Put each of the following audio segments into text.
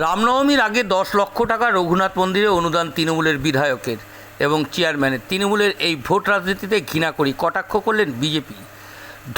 রামনবমীর আগে দশ লক্ষ টাকা রঘুনাথ মন্দিরে অনুদান তৃণমূলের বিধায়কের এবং চেয়ারম্যানের। তৃণমূলের এই ভোট রাজনীতিতে ঘৃণা করি কটাক্ষ করলেন বিজেপি।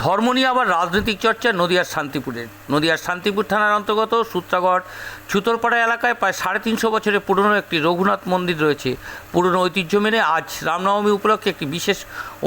ধর্ম নিয়ে আবার রাজনৈতিক চর্চা নদিয়ার শান্তিপুরের। নদিয়ার শান্তিপুর থানার অন্তর্গত সূত্রাগড় ছুতরপাড়া এলাকায় প্রায় সাড়ে তিনশো বছরের পুরনো একটি রঘুনাথ মন্দির রয়েছে। পুরনো ঐতিহ্য মেনে আজ রামনবমী উপলক্ষে একটি বিশেষ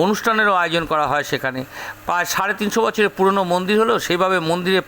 অনুষ্ঠানেরও আয়োজন করা হয় সেখানে। প্রায় সাড়ে তিনশো বছরের পুরনো মন্দির হলেও সেভাবে মন্দিরে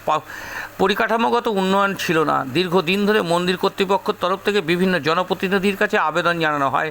পরিকাঠামোগত উন্নয়ন ছিল না। দীর্ঘদিন ধরে মন্দির কর্তৃপক্ষের তরফ থেকে বিভিন্ন জনপ্রতিনিধির কাছে আবেদন জানানো হয়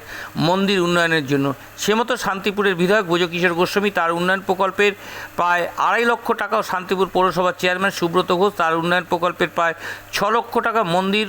মন্দির উন্নয়নের জন্য। সে মতো শান্তিপুরের বিধায়ক ব্রজকিশোর গোস্বামী তার উন্নয়ন প্রকল্পের প্রায় আড়াই লক্ষ টাকা ও শান্তিপুর পৌরসভার চেয়ারম্যান সুব্রত ঘোষ তার উন্নয়ন প্রকল্পের প্রায় ছ লক্ষ টাকা মন্দির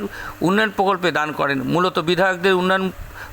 উন্নয়ন প্রকল্পে দান করেন। মূলত বিধায়কদের উন্নয়ন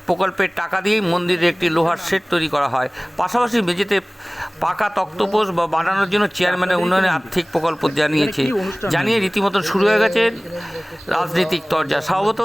প্রকল্পের টাকা দিয়েই মন্দিরে একটি লোহার সেট তৈরি করা হয়। পাশাপাশি মেঝেতে পাকা তক্তপোষ বা বানানোর জন্য চেয়ারম্যানের উন্নয়নে আর্থিক প্রকল্প জানিয়েছে। জানিয়ে রীতিমতন শুরু হয়ে গেছে রাজনৈতিক তরজা। স্বভাবত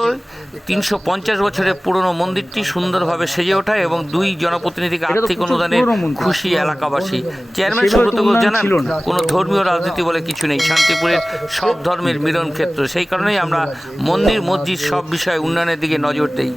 তিনশো পঞ্চাশ বছরের পুরনো মন্দিরটি সুন্দরভাবে সেজে ওঠা এবং দুই জনপ্রতিনিধিকে আর্থিক অনুদানে খুশি এলাকাবাসী। চেয়ারম্যান সুব্রত ঘোষ জানান কোনো ধর্মীয় রাজনীতি বলে কিছু নেই। শান্তিপুরের সব ধর্মের মিলন ক্ষেত্র সেই কারণেই আমরা মন্দির মসজিদ সব বিষয়ে উন্নয়নের দিকে নজর দেই।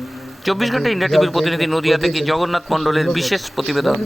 চব্বিশ ঘণ্টা ইন্ডিয়া টিভির প্রতিনিধি নদিয়া থেকে জগন্নাথ মণ্ডলের বিশেষ প্রতিবেদন।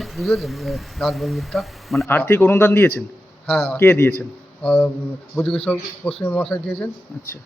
মানে আর্থিক অনুদান দিয়েছেন? হ্যাঁ কে দিয়েছেন? বুঝুকেশ্বর পশ্চিম মহাশয় দিয়েছেন। আচ্ছা।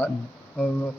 আর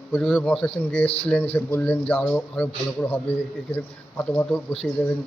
বুঝুকেশ্বর মহাশয় সঙ্গে এসেছিলেন এসে বললেন যে আরও আরও ভালো করে হবে এখানে মাতো মাতো বসিয়ে দেবেন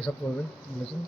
এসব করবেন বলেছেন।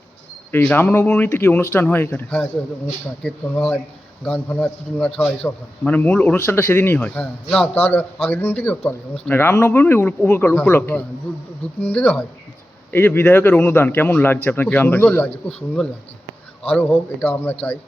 এই রামনবমীতে কি অনুষ্ঠান হয় এখানে? হ্যাঁ অনুষ্ঠান কীর্তন হয়। গান ফান হয় পুতুল নাচ হয় এসব হয় মানে মূল অনুষ্ঠানটা সেদিনই হয়? হ্যাঁ না তার আগের দিন থেকে চলে অনুষ্ঠান। মানে রামনবমী উপ- উপ- উপলক্ষে? হ্যাঁ, দু- দু- তিন দিনে হয়। এই যে বিধায়কের অনুদান কেমন লাগছে আপনার খুব গ্রামবাসী সুন্দর লাগছে খুব সুন্দর লাগছে। আরও হোক এটা আমরা চাই।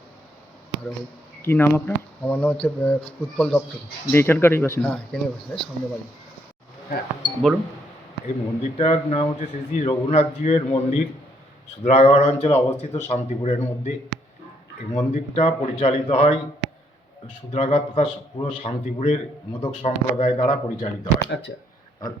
আরও হোক। কি নাম আপনার? আমার নাম হচ্ছে আহ, উৎপল দপ্তর যে এখানকারই বাসিন্দা? হ্যাঁ এখানে বসে সামনে বাড়ি। বলুন। এই মন্দিরটার নাম হচ্ছে শ্রী শ্রী রঘুনাথজিউয়ের মন্দির সুদ্রাগড় অঞ্চলে অবস্থিত শান্তিপুরের মধ্যে। এই মন্দিরটা পরিচালিত হয় সুদ্রাগড় তথা পুরো শান্তিপুরের মোদক সম্প্রদায় দ্বারা পরিচালিত হয়। আচ্ছা। আর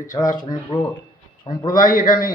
এছাড়া সমগ্র সম্প্রদায় এখানে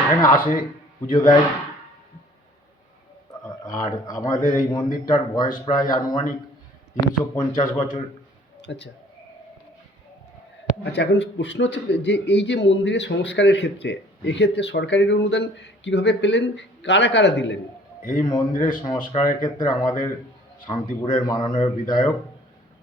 এখানে আসে পুজো দেয়। আর আমাদের এই মন্দিরটার বয়স প্রায় আনুমানিক তিনশো পঞ্চাশ বছর। আচ্ছা। আচ্ছা এখন প্রশ্ন হচ্ছে যে এই যে মন্দিরের সংস্কারের ক্ষেত্রে এক্ষেত্রে সরকারের অনুদান কীভাবে পেলেন? কারা কারা দিলেন? এই মন্দিরের সংস্কারের ক্ষেত্রে আমাদের শান্তিপুরের মাননীয় বিধায়ক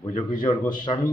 ভুজকিশোর গোস্বামী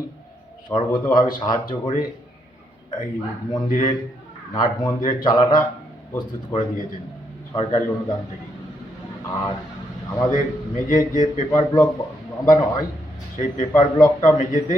সর্বতভাবে সাহায্য করে এই মন্দিরের নাট মন্দিরের চালাটা প্রস্তুত করে দিয়েছেন সরকারি অনুদান থেকে। আর আমাদের মেঝের যে পেপার ব্লক বাঁধানো হয়, সেই পেপার ব্লকটা মেঝেতে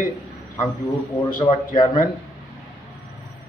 শান্তিপুর পৌরসভার চেয়ারম্যান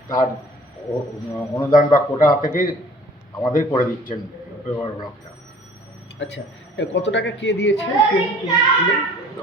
তার অনুদান বা কোটা থেকে আমাদের করে দিচ্ছেন পেপার ব্লকটা। আচ্ছা কত টাকা কে দিয়েছে?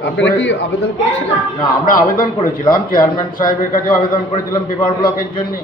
আপনারা কি আবেদন করেছিলেন? না আমরা আবেদন করেছিলাম চেয়ারম্যান সাহেবের কাছেও আবেদন করেছিলাম পেপার ব্লকের জন্য।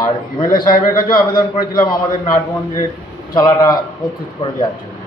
আর এমএলএ সাহেবের কাছেও আবেদন করেছিলাম আমাদের নাট মন্দিরের চালাটা প্রস্তুত করে দেওয়ার জন্য।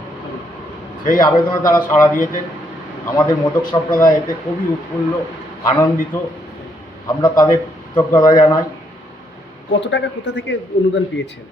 সেই আবেদনে তারা সাড়া দিয়েছেন আমাদের মোদক সম্প্রদায় এতে খুবই উৎফুল্ল আনন্দিত। আমরা তাদের কৃতজ্ঞতা জানাই। কত টাকা কোথা থেকে অনুদান পেয়েছেন?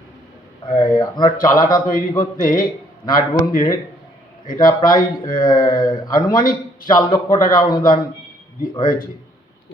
আপনার চালাটা তৈরি করতে নাট মন্দিরের এটা প্রায় আনুমানিক চার লক্ষ টাকা অনুদান হয়েছে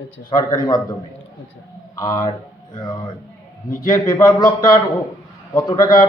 আচ্ছা। সরকারি মাধ্যমে। আচ্ছা। আর নিচের পেপার ব্লকটার কত টাকার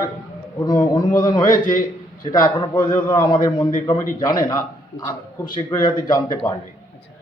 অনু- অনুমোদন হয়েছে সেটা এখনও পর্যন্ত আমাদের মন্দির কমিটি জানে না। খুব শীঘ্রই হয়তো জানতে পারবে। আচ্ছা।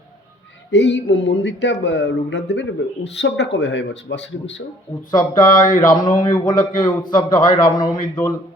এই মন্দিরটা রঘুনাথ দেবের উৎসবটা কবে হয় বছর? বাৎসরিক উৎসব? উৎসবটা এই রামনবমী উপলক্ষে উৎসবটা হয় রামনবমীর দোল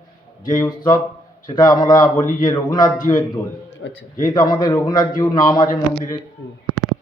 যেই উৎসব। সেটা আমরা বলি যে রঘুনাথ জিউয়ের দোল। আচ্ছা। যেহেতু আমাদের রঘুনাথ জিউ নাম আছে মন্দিরে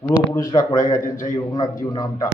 পূর্বপুরুষরা করে গেছেন সেই রঘুনাথ জিউ নামটা।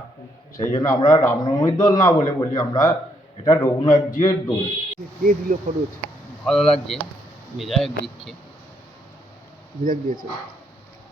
সেই জন্য আমরা রামনবমীর দোল না বলে বলি আমরা এটা রঘুনাথ জিউয়ের দোল। কে দিল খরচ? ভালো লাগছে বিধায়ক দিচ্ছে। বিধায়ক দিয়েছে।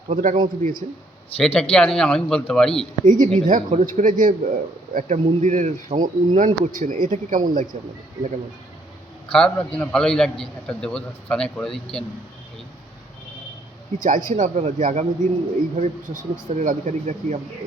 কত টাকা মতো দিয়েছে? সেটা কি আমি আমি বলতে পারি? এই যে বিধায়ক খরচ করে যে একটা মন্দিরের উন্নয়ন করছেন এটাকে কেমন লাগছে আপনাদের এলাকার মানুষ খারাপ লাগছে না ভালোই লাগছে। একটা দেবতা স্থানে করে দিচ্ছেন এই। কি চাইছেন আপনারা যে আগামী দিন এইভাবে প্রশাসনিক স্তরের আধিকারিকরা কি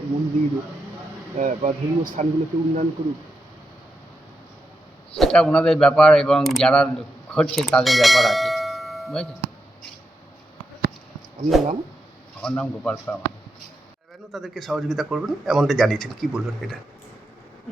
মন্দির আহ, বা ধর্মীয় স্থানগুলোকে উন্নয়ন করুক? সেটা ওনাদের ব্যাপার এবং যারা ঘটছে তাদের ব্যাপার আছে। বুঝেছেন? আপনার নাম? আমার নাম গোপাল শর্মা তাদেরকে সহযোগিতা করবেন? এমনটা জানিয়েছেন। কি বলবেন এটা?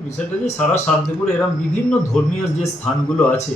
বিষয়টা যে সারা শান্তিপুরে এরকম বিভিন্ন ধর্মীয় যে স্থানগুলো আছে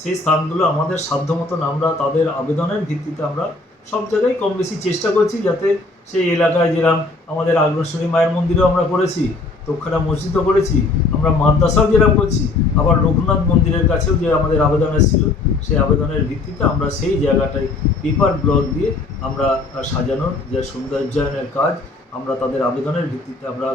সেই স্থানগুলো আমাদের সাধ্য মতন আমরা তাদের আবেদনের ভিত্তিতে আমরা সব জায়গায় কম বেশি চেষ্টা করছি যাতে সেই এলাকায় যেরকম আমাদের আগ্নেশ্বরী মায়ের মন্দিরও আমরা করেছি তোখানা মসজিদও করেছি, আমরা মাদ্রাসাও যেরকম করছি, আবার রঘুনাথ মন্দিরের কাছেও যে আমাদের আবেদন এসেছিল, সেই আবেদনের ভিত্তিতে আমরা সেই জায়গাটায় পেপার ব্লক দিয়ে আমরা সাজানোর যে সৌন্দর্যায়নের কাজ আমরা তাদের আবেদনের ভিত্তিতে আমরা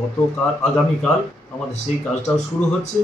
গতকাল, আগামীকাল আমাদের সেই কাজটাও শুরু হচ্ছে।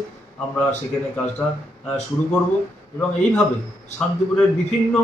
আমরা সেখানে কাজটা শুরু করব। এবং এইভাবে শান্তিপুরের বিভিন্ন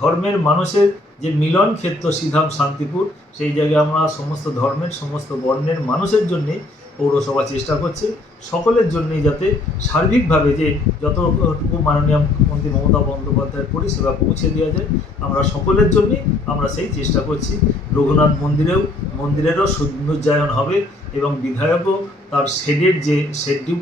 ধর্মের মানুষের যে মিলন ক্ষেত্র সিধাম শান্তিপুর, সেই জায়গায় আমরা সমস্ত ধর্মের, সমস্ত বর্ণের মানুষের জন্যে পৌরসভা চেষ্টা করছে। সকলের জন্যই যাতে সার্বিকভাবে যে যতটুকু মাননীয় মন্ত্রী মমতা বন্দ্যোপাধ্যায়ের পরিষেবা পৌঁছে দেওয়া যায়, আমরা সকলের জন্যই আমরা সেই চেষ্টা করছি। রঘুনাথ মন্দিরেও, মন্দিরেরও সৌন্দর্যায়ন হবে এবং বিধায়কও তার শেডের যে শেডটিও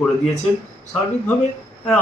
করে দিয়েছেন, সার্বিকভাবে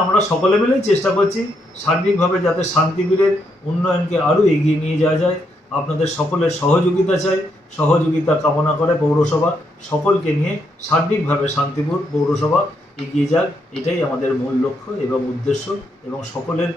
আমরা সকলে মিলেই চেষ্টা করছি সার্বিকভাবে যাতে শান্তিবীরের উন্নয়নকে আরও এগিয়ে নিয়ে যাওয়া যায়। আপনাদের সকলের সহযোগিতা চাই, সহযোগিতা কামনা করে পৌরসভা সকলকে নিয়ে সার্বিকভাবে শান্তিপুর পৌরসভা এগিয়ে যাক, এটাই আমাদের মূল লক্ষ্য এবং উদ্দেশ্য এবং সকলের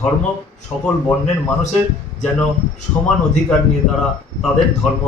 ধর্ম, সকল বর্ণের মানুষের যেন সমান অধিকার নিয়ে তারা তাদের ধর্ম,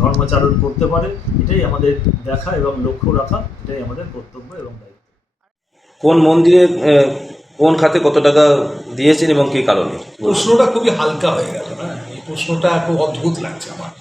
ধর্মচারণ করতে পারে, এটাই আমাদের দেখা এবং লক্ষ্য রাখা, এটাই আমাদের কর্তব্য এবং দায়িত্ব। কোন মন্দিরে কোন খাতে কত টাকা দিয়েছেন এবং কী কারণে? প্রশ্নটা খুবই হালকা হয়ে গেল না এই প্রশ্নটা খুব অদ্ভুত লাগছে আমার।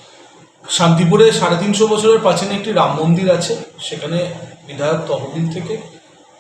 শান্তিপুরে সাড়ে তিনশো বছরের প্রাচীন একটি রাম মন্দির আছে, সেখানে বিধায়ক তহবিল থেকে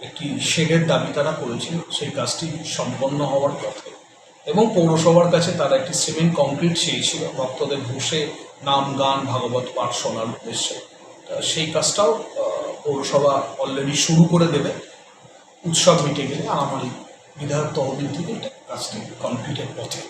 একটি শেডের দাবি তারা করেছিল, সেই কাজটি সম্পন্ন হওয়ার পথে। এবং পৌরসভার কাছে তারা একটি সিমেন্ট, কংক্রিট চেয়েছিল, ভক্তদের বসে নাম, গান, ভাগবত পাঠ শোনার উদ্দেশ্যে। সেই কাজটাও পৌরসভা অলরেডি শুরু করে দেবে। উৎসব মিটে গেলে আমার বিধায়ক তহবিল থেকে এটা কাজটি কমপ্লিটের পথে।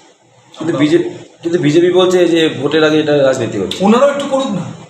কিন্তু বিজেপি কিন্তু বিজেপি বলছে যে ভোটের আগে এটা রাজনীতি হচ্ছে। ওনারাও একটু করুন না।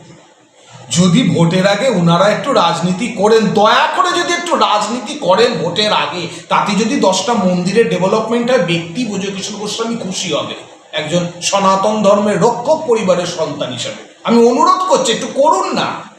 যদি ভোটের আগে ওনারা একটু রাজনীতি করেন দয়া করে যদি একটু রাজনীতি করেন ভোটের আগে তাতে যদি দশটা মন্দিরের ডেভেলপমেন্ট হয় ব্যক্তি ব্রজকিশোর গোস্বামী খুশি হবে। একজন সনাতন ধর্মের রক্ষক পরিবারের সন্তান হিসাবে। আমি অনুরোধ করছি একটু করুন না।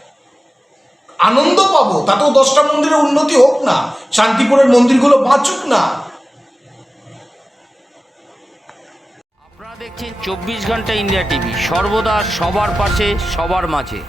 আনন্দ পাবো তাতেও দশটা মন্দিরের উন্নতি হোক না শান্তিপুরের মন্দিরগুলো বাঁচুক না। আপনারা দেখছেন চব্বিশ ঘণ্টা ইন্ডিয়া টিভি সর্বদা সবার পাশে সবার মাঝে।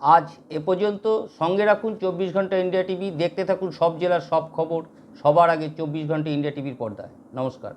আজ এ পর্যন্ত সঙ্গে রাখুন চব্বিশ ঘণ্টা ইন্ডিয়া টিভি দেখতে থাকুন সব জেলার সব খবর সবার আগে চব্বিশ ঘণ্টা ইন্ডিয়া টিভির পর্দায়। নমস্কার।